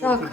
Так,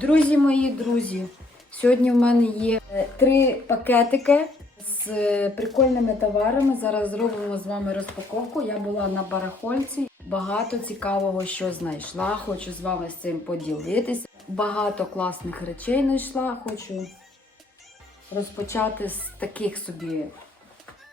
друзі мої, друзі, сьогодні в мене є е, три пакетики з е, прикольними товарами. Зараз зробимо з вами розпаковку. Я була на барахольці. Багато цікавого, що знайшла. Хочу з вами з цим поділитися. Багато класних речей знайшла. Хочу розпочати з таких собі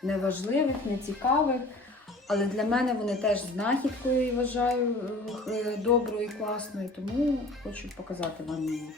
неважливих, нецікавих. Але для мене вони теж знахідкою і вважаю е, доброю і класною, тому хочу показати вам її.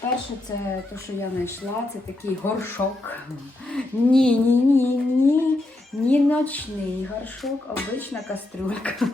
Перше, це те, що я знайшла, це такий горшок. Ні, ні, ні, ні, ні ночний горшок, обична кастрюлька.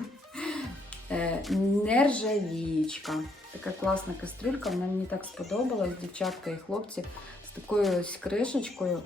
Е, Нержавічка. Така класна кастрюлька, вона мені так сподобалась, дівчатка і хлопці, з такою ось кришечкою.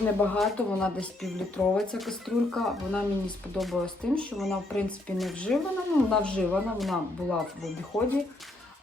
Небагато, вона десь півлітрова ця кастрюлька. Вона мені сподобалась тим, що вона, в принципі, не вживана. Ну, вона вживана, вона була в обіході,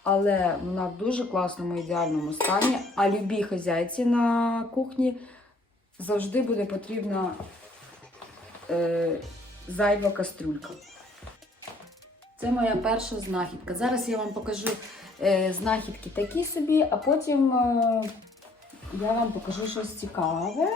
але вона в дуже класному ідеальному стані. А любій хазяйці на кухні завжди буде потрібна е, зайва кастрюлька. Це моя перша знахідка. Зараз я вам покажу е, знахідки такі собі, а потім. Е, я вам покажу щось цікаве.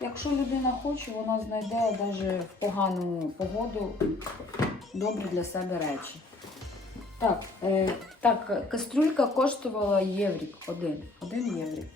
Якщо людина хоче, вона знайде навіть в погану погоду добрі для себе речі. Так, е, так, кастрюлька коштувала єврік. Один. Один єврік.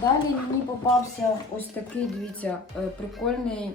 Далі мені попався ось такий, дивіться, е, прикольний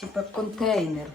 типу, контейнер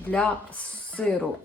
для сиру.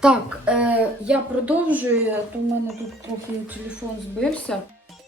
Так, е, я продовжую, а то в мене тут трохи телефон збився.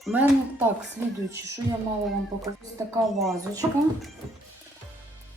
У мене так, слідуючи, що я мала вам показати? Ось така вазочка.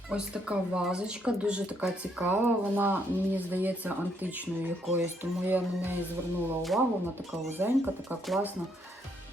Ось така вазочка, дуже така цікава. Вона, мені здається, античною якоюсь, тому я на неї звернула увагу. Вона така вузенька, така класна.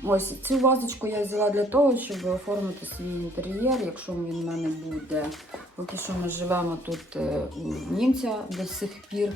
Ось цю вазочку я взяла для того, щоб оформити свій інтер'єр, якщо він в мене буде. Поки що ми живемо тут е, у німця до сих пір.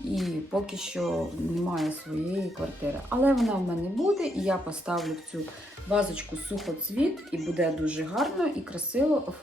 І поки що немає своєї квартири. Але вона в мене буде, і я поставлю в цю вазочку сухоцвіт, і буде дуже гарно і красиво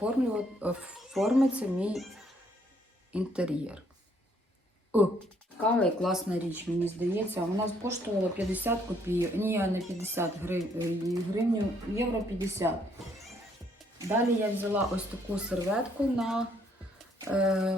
оформиться мій інтер'єр. О, цікава і класна річ, мені здається. Вона коштувала 50 копійок. Ні, не 50 грив... е, гривню, євро 50. Далі я взяла ось таку серветку на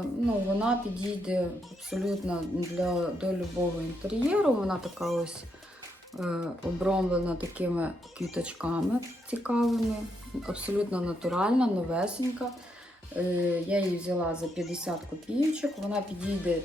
ну, вона підійде абсолютно для, до любого інтер'єру. Вона така ось е, обромлена такими квіточками цікавими, абсолютно натуральна, новесенька. Е, я її взяла за 50 копійочок. Вона підійде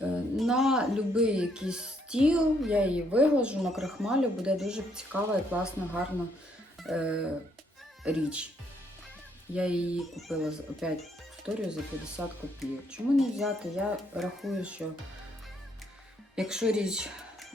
е, на будь-який якийсь стіл. Я її виглажу на крахмалі, буде дуже цікава і класна, гарна е, річ. Я її купила опять повторюю за 50 копійок. Чому не взяти? Я рахую, що якщо річ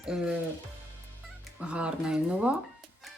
е, гарна і нова,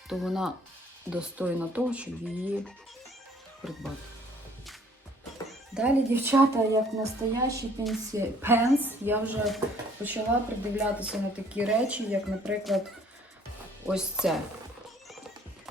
то вона достойна того, щоб її придбати. Далі, дівчата, як настоящий пенсі... пенс, я вже почала придивлятися на такі речі, як, наприклад, ось це.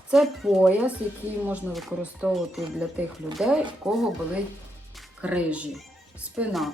Це пояс, який можна використовувати для тих людей, у кого болить крижі, спина.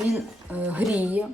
Він е, гріє.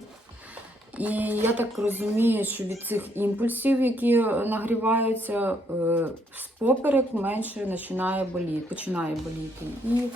І я так розумію, що від цих імпульсів, які нагріваються, е, з поперек менше починає боліти, починає боліти. І,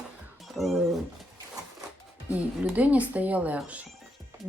е, і людині стає легше.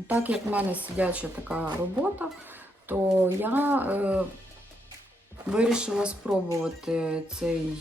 Так як в мене сидяча така робота, то я вирішила спробувати цей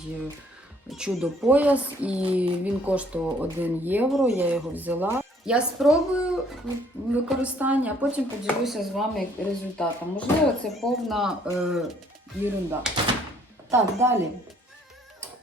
е, чудо-пояс, і він коштував 1 євро. Я його взяла. Я спробую використання, а потім поділюся з вами результатом. Можливо, це повна е, ерунда. Так, далі.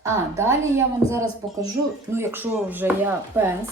А, далі я вам зараз покажу, ну, якщо вже я пенс,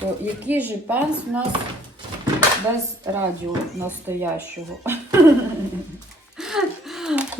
то який же пенс у нас без радіо настоящого.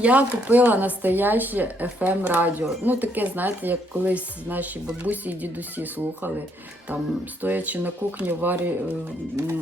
Я купила настояще FM радіо. Ну, таке, знаєте, як колись наші бабусі і дідусі слухали. Там, стоячи на кухні, варі, е,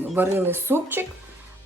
варили супчик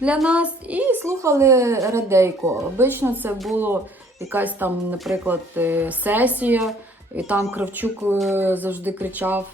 для нас і слухали радейко. Обично це було якась там, наприклад, е, сесія І там Кравчук е, завжди кричав: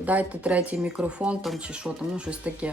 дайте третій мікрофон там чи що там, ну щось таке.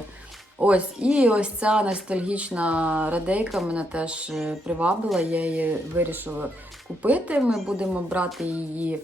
Ось, і ось ця ностальгічна радейка мене теж е, привабила. Я її вирішила купити. Ми будемо брати її.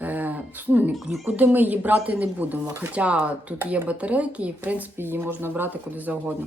е, Ну, нікуди ми її брати не будемо. Хоча тут є батарейки, і в принципі її можна брати куди завгодно.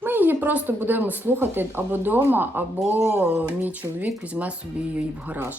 Ми її просто будемо слухати або вдома, або мій чоловік візьме собі її в гараж.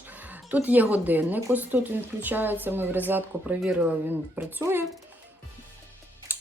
Тут є годинник, ось тут він включається. Ми в розетку провірили, він працює.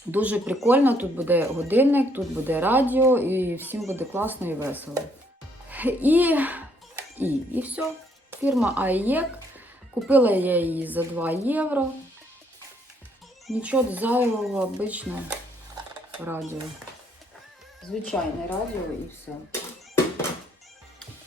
Дуже прикольно, тут буде годинник, тут буде радіо, і всім буде класно і весело. І, і, і все. Фірма AEC. Купила я її за 2 євро. Нічого зайвого, обичне радіо. Звичайне радіо і все.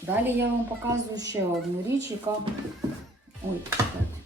Далі я вам показую ще одну річ, яка. Ой, кстати.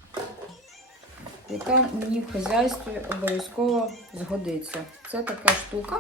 Яка мені в хазяйстві обов'язково згодиться. Це така штука.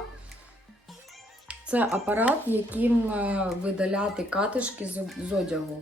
Це апарат, яким е, видаляти катишки з одягу.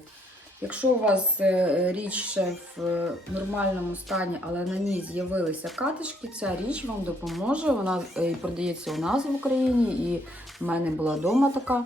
Якщо у вас е, річ ще в е, нормальному стані, але на ній з'явилися катишки, ця річ вам допоможе. Вона продається у нас в Україні, і в мене була вдома така.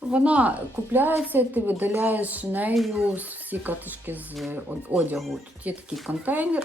Вона купляється, і ти видаляєш нею всі катишки з одягу. Тут є такий контейнер.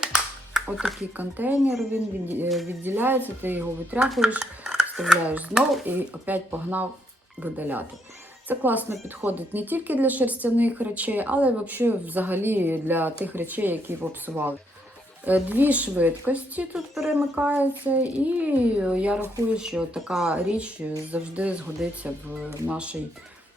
Отакий контейнер, він е, відділяється, ти його витряхуєш, вставляєш знову і опять погнав видаляти. Це класно підходить не тільки для шерстяних речей, але й взагалі для тих речей, які попсували. Е, Дві швидкості тут перемикаються, і я рахую, що така річ завжди згодиться в нашій,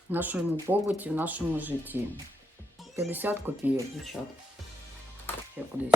нашому побуті, в нашому житті. 50 копійок, дівчат. Ще кудись.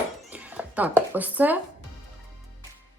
Так, ось це.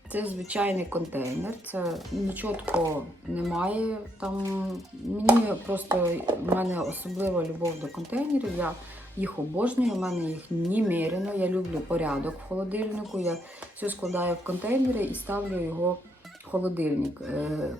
Це звичайний контейнер. Це нічого немає. Там мені просто в мене особлива любов до контейнерів. Я їх обожнюю, у мене їх немерено. Я люблю порядок в холодильнику. Я все складаю в контейнери і ставлю його в холодильник. Е,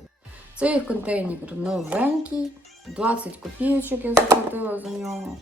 Цей контейнер новенький, 20 копійочок я заплатила за нього.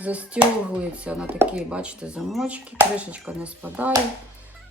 Застягується на такі, бачите, замочки, кришечка не спадає.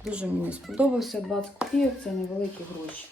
Дуже мені сподобався 20 копійок, це невеликі гроші.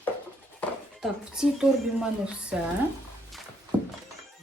Так, в цій торбі в мене все.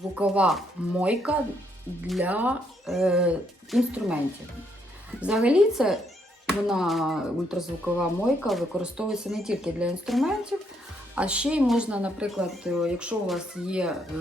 Звукова мойка для е, інструментів. Взагалі, це вона ультразвукова мойка використовується не тільки для інструментів, а ще й можна, наприклад, е, якщо у вас є е,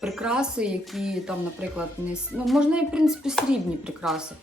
прикраси, які там, наприклад, не ну, можна і в принципі срібні прикраси.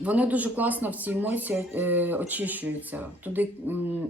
Вони дуже класно в цій мойці е, очищуються. Туди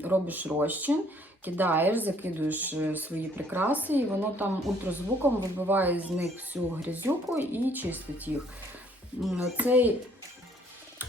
робиш розчин, кидаєш, закидуєш е, свої прикраси, і воно там ультразвуком вибиває з них всю грязюку і чистить їх. Цей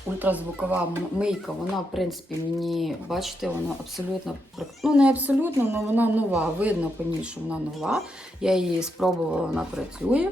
ультразвукова мийка, вона, в принципі, мені, бачите, вона абсолютно ну не абсолютно, але вона нова. Видно по ній, що вона нова. Я її спробувала, вона працює.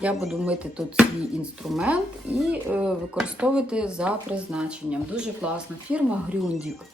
Я буду мити тут свій інструмент і е, використовувати за призначенням. Дуже класна фірма Грюндік.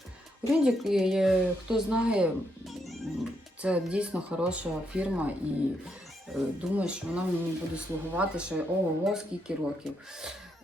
Грюндік, е, хто знає, це дійсно хороша фірма і е, думаю, що вона мені буде слугувати ще ого, скільки років.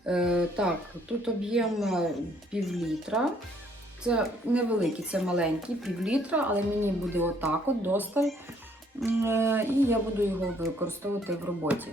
Е, так, тут об'єм е, пів літра. Це невеликий, це маленький, пів літра, але мені буде отак от досталь. Е, І я буду його використовувати в роботі.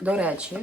До речі,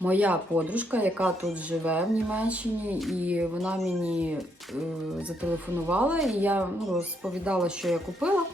моя подружка, яка тут живе в Німеччині, і вона мені е, зателефонувала, і я ну, розповідала, що я купила.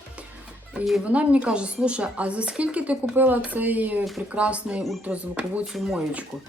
І вона мені каже: слушай, а за скільки ти купила цей прекрасний ультразвукову цю моєчку?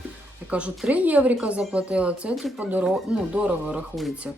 Я кажу, 3 єврика заплатила, це типу дорого, ну, дорого рахується.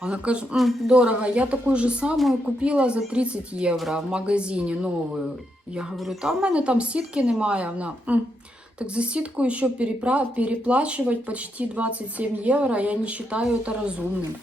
Вона каже, «М, дорого, я таку ж саму купила за 30 євро в магазині новою. Я говорю, та в мене там сітки немає. Вона, «М, так за сітку еще перепра- переплачивать почти 27 євро, я не вважаю це розумним.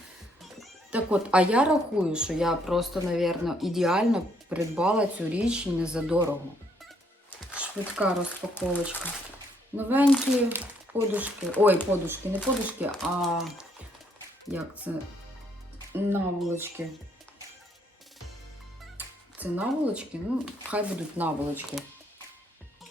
Так от, а я рахую, що я просто, напевно, ідеально придбала цю річ не за дорого. Швидка розпаковочка. Новенькі подушки. Ой, подушки, не подушки, а як це? Наволочки. Це наволочки? Ну, хай будуть наволочки.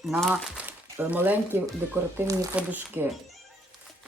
На е, маленькі декоративні подушки.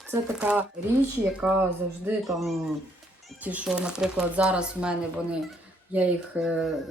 Це така річ, яка завжди там, ті, що, наприклад, зараз в мене вони, я їх е,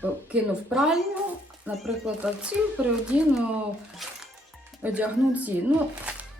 по- кину в пральню, наприклад, а ці переодіну, одягну ці. Ну,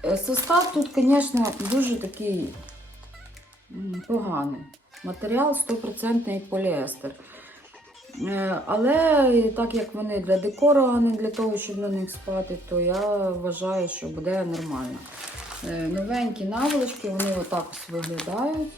е, состав тут, звісно, дуже такий поганий. Матеріал 100% поліестер. Е, Але так як вони для декору, а не для того, щоб на них спати, то я вважаю, що буде нормально. Е, Новенькі наволочки, вони отак ось виглядають.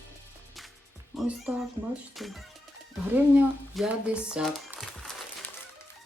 Ось так, бачите? Гривня 50.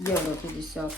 Євро 50.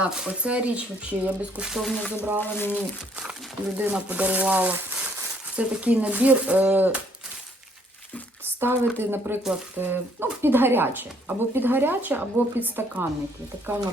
Так, оця річ взагалі я безкоштовно забрала, мені людина подарувала. Це такий набір е, ставити, наприклад, е, ну, під гаряче. Або під гаряче, або під стаканники. Така вона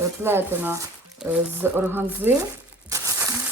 е, плетена е, з органзи.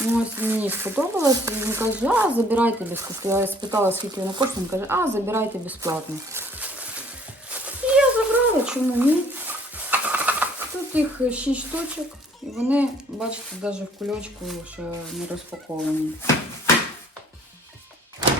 Ну, ось мені сподобалось. Він каже, а забирайте безкоштовно. Я спитала, скільки вона коштує. Він каже, а забирайте безплатно. І я забрала, чому ні? Їх 6 штучок, і вони, бачите, навіть в кульочку ще не розпаковані.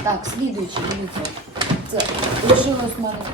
Так, слідуючи, дивіться. Це лишилось мене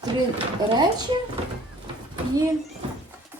три речі і,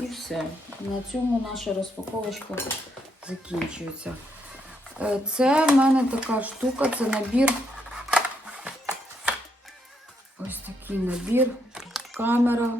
і все. На цьому наша розпаковочка закінчується. Е, Це в мене така штука, це набір. Ось такий набір. Камера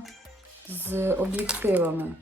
з об'єктивами.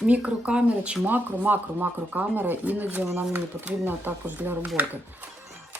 Мікрокамера чи макро, макро, макрокамера. Іноді вона мені потрібна також для роботи.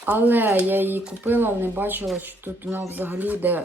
Але я її купила, не бачила, що тут вона взагалі йде.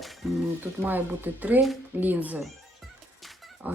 Тут має бути три лінзи.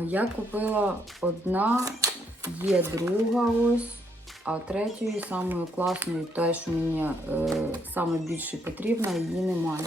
Я купила одна, є друга ось, а третьої, самої класної, та, що мені е, саме більше потрібна, її немає.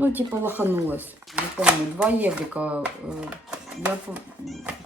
Ну, типу, лоханулась. Не пам'ятаю, 2 єврика. е, Я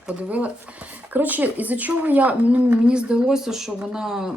подивила. Коротше, із-за чого я, ну, мені здалося, що вона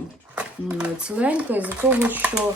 ціленька, із-за того, що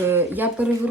е, я перевер...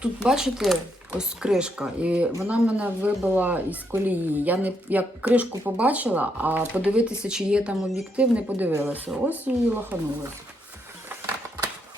Тут, бачите, ось кришка, і вона мене вибила із колії. Я не я кришку побачила, а подивитися, чи є там об'єктив, не подивилася. Ось і лоханулася.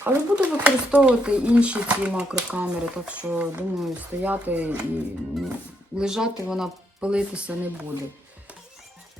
Але буду використовувати інші ці макрокамери, так що думаю, стояти і ну, лежати вона пилитися не буде.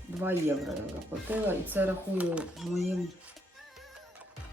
2 євро я заплатила і це рахую моїм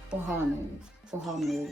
поганою, поганою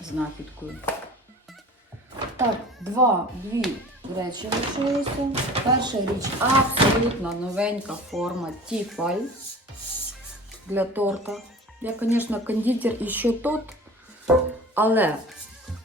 знахідкою. Так, два, дві речі лишилися. Перша річ абсолютно новенька форма Тіфаль для торта. Я, звісно, кондитер і ще тот, але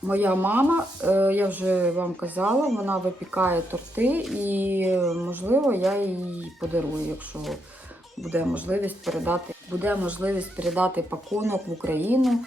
моя мама, е, я вже вам казала, вона випікає торти і, можливо, я їй подарую, якщо буде можливість передати, буде можливість передати пакунок в Україну.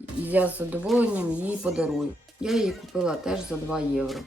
І я з задоволенням їй подарую. Я її купила теж за 2 євро.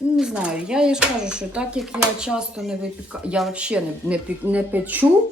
Не знаю, я їй ж кажу, що так як я часто не випікаю, я взагалі не, не, не печу.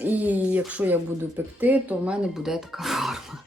І якщо я буду пекти, то в мене буде така форма.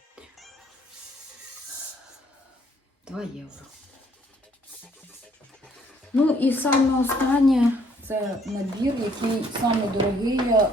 2 євро. Ну і саме останнє це набір, який саме дорогий. Я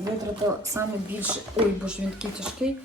витратила саме більше. Ой, боже, він такий тяжкий.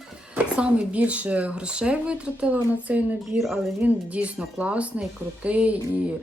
Саме більше грошей витратила на цей набір, але він дійсно класний, крутий і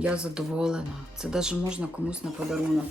я задоволена. Це навіть можна комусь на подарунок.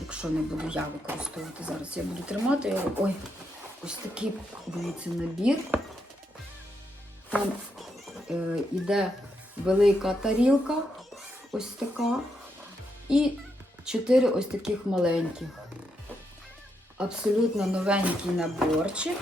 Якщо не буду я використовувати зараз, я буду тримати. його. Ой, ось такий дивіться набір. Там е, іде велика тарілка, ось така, і чотири ось таких маленьких. Абсолютно новенький наборчик.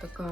Така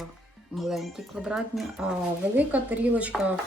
маленькі квадратні, а велика тарілочка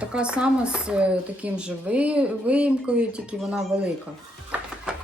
така сама з е, таким же виїмкою, тільки вона велика.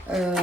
Е,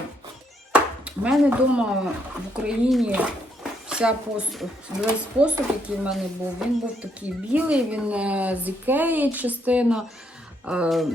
У мене вдома в Україні вся посуд, весь посуд, який в мене був, він був такий білий, він е, з ікеї частина, е,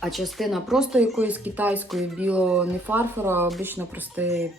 а частина просто якоїсь китайської білого, не фарфору, а обично простий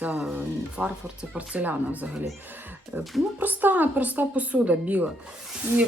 ця, фарфор, це порцеляна взагалі. Е, Ну, проста, проста посуда біла. І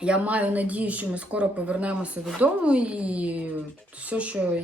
Я маю надію, що ми скоро повернемося додому і все, що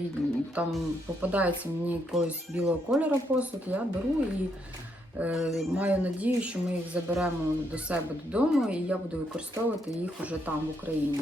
там попадається мені якогось білого кольору посуд, я беру і е, маю надію, що ми їх заберемо до себе додому, і я буду використовувати їх уже там, в Україні.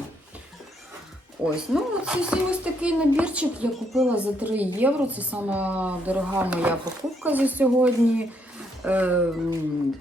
Ось, ну всі ось такий набірчик я купила за 3 євро. Це сама дорога моя покупка за сьогодні. Е,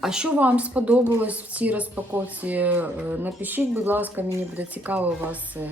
а що вам сподобалось в цій розпаковці? Е, Напишіть, будь ласка, мені буде цікаво вас е,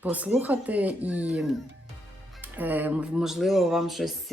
послухати і е, можливо вам щось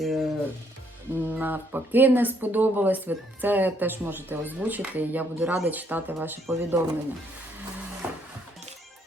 навпаки не сподобалось. Ви це теж можете озвучити. і Я буду рада читати ваші повідомлення.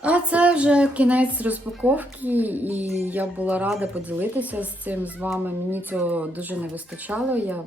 А це вже кінець розпаковки, і я була рада поділитися з цим з вами. Мені цього дуже не вистачало. Я,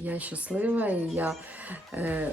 я щаслива і я е,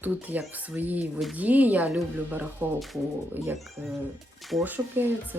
тут як в своїй воді. Я люблю барахолку як е, пошуки. Це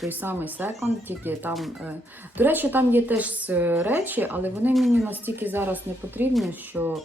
той самий секонд, тільки там. Е, до речі, там є теж е, речі, але вони мені настільки зараз не потрібні, що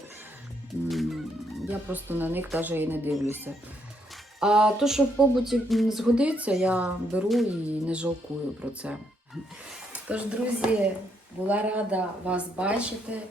м, я просто на них навіть і не дивлюся. А то, що в побуті згодиться, я беру і не жалкую про це. Тож, друзі, була рада вас бачити.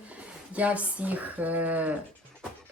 Я всіх е,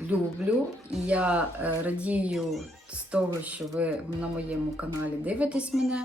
люблю і я е, радію з того, що ви на моєму каналі дивитесь мене.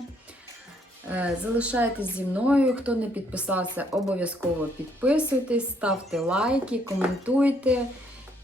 Е, Залишайтесь зі мною. Хто не підписався, обов'язково підписуйтесь, ставте лайки, коментуйте.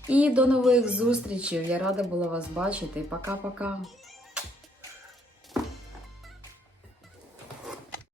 І до нових зустрічей. Я рада була вас бачити. Пока-пока.